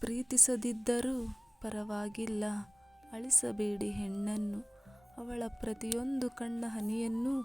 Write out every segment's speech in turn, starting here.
ಪ್ರೀತಿಸದಿದ್ದರೂ ಪರವಾಗಿಲ್ಲ. ಅಳಿಸಬೇಡಿ ಹೆಣ್ಣನ್ನು. ಅವಳ ಪ್ರತಿಯೊಂದು ಕಣ್ಣ ಹನಿಯನ್ನೂ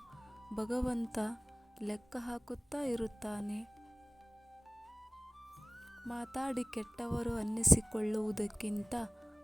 ಭಗವಂತ ಲೆಕ್ಕ ಹಾಕುತ್ತಾ ಇರುತ್ತಾನೆ. ಮಾತಾಡಿ ಕೆಟ್ಟವರು ಅನ್ನಿಸಿಕೊಳ್ಳುವುದಕ್ಕಿಂತ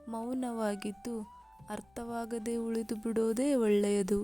ಮೌನವಾಗಿದ್ದು ಅರ್ಥವಾಗದೆ ಉಳಿದು ಬಿಡೋದೇ ಒಳ್ಳೆಯದು.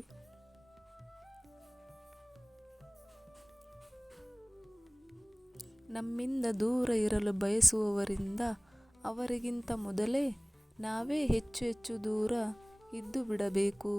ನಮ್ಮಿಂದ ದೂರ ಇರಲು ಬಯಸುವವರಿಂದ ಅವರಿಗಿಂತ ಮೊದಲೇ ನಾವೇ ಹೆಚ್ಚು ಹೆಚ್ಚು ದೂರ ಇದ್ದು ಬಿಡಬೇಕು.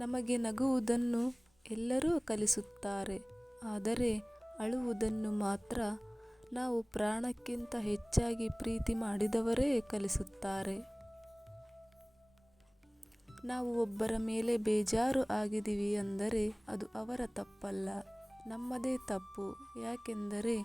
ನಮಗೆ ನಗುವುದನ್ನು ಎಲ್ಲರೂ ಕಲಿಸುತ್ತಾರೆ, ಆದರೆ ಅಳುವುದನ್ನು ಮಾತ್ರ ನಾವು ಪ್ರಾಣಕ್ಕಿಂತ ಹೆಚ್ಚಾಗಿ ಪ್ರೀತಿ ಮಾಡಿದವರೇ ಕಲಿಸುತ್ತಾರೆ. ನಾವು ಒಬ್ಬರ ಮೇಲೆ ಬೇಜಾರು ಆಗಿದ್ದೀವಿ ಅಂದರೆ ಅದು ಅವರ ತಪ್ಪಲ್ಲ. ನಮ್ಮದೇ ತಪ್ಪು. ಯಾಕೆಂದರೆ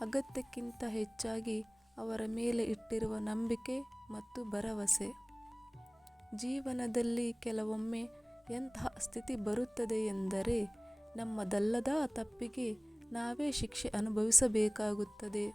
ಅಗತ್ಯಕ್ಕಿಂತ ಹೆಚ್ಚಾಗಿ ಅವರ ಮೇಲೆ ಇಟ್ಟಿರುವ ನಂಬಿಕೆ ಮತ್ತು ಭರವಸೆ. ಜೀವನದಲ್ಲಿ ಕೆಲವೊಮ್ಮೆ ಎಂತಹ ಸ್ಥಿತಿ ಬರುತ್ತದೆ ಎಂದರೆ ನಮ್ಮದಲ್ಲದ ತಪ್ಪಿಗೆ ನಾವೇ ಶಿಕ್ಷೆ ಅನುಭವಿಸಬೇಕಾಗುತ್ತದೆ.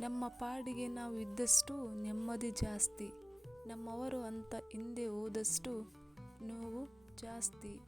ನಮ್ಮ ಪಾಡಿಗೆ ನಾವು ಇದ್ದಷ್ಟು ನೆಮ್ಮದಿ ಜಾಸ್ತಿ. ನಮ್ಮವರು ಅಂತ ಹಿಂದೆ ಹೋದಷ್ಟು ನೋವು ಜಾಸ್ತಿ.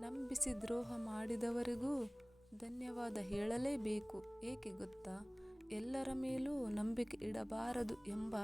ನಂಬಿಸಿ ದ್ರೋಹ ಮಾಡಿದವರಿಗೂ ಧನ್ಯವಾದ ಹೇಳಲೇಬೇಕು. ಏಕೆ ಗೊತ್ತಾ? ಎಲ್ಲರ ಮೇಲೂ ನಂಬಿಕೆ ಇಡಬಾರದು ಎಂಬ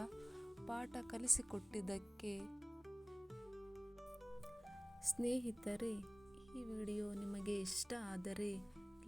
ಪಾಠ ಕಲಿಸಿಕೊಟ್ಟಿದ್ದಕ್ಕೆ. ಸ್ನೇಹಿತರೆ, ಈ ವಿಡಿಯೋ ನಿಮಗೆ ಇಷ್ಟ ಆದರೆ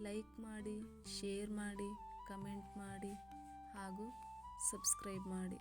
ಲೈಕ್ ಮಾಡಿ, ಶೇರ್ ಮಾಡಿ, ಕಮೆಂಟ್ ಮಾಡಿ ಹಾಗೂ ಸಬ್ಸ್ಕ್ರೈಬ್ ಮಾಡಿ.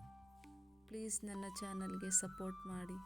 ಪ್ಲೀಸ್ ನನ್ನ ಚಾನಲ್ಗೆ ಸಪೋರ್ಟ್ ಮಾಡಿ.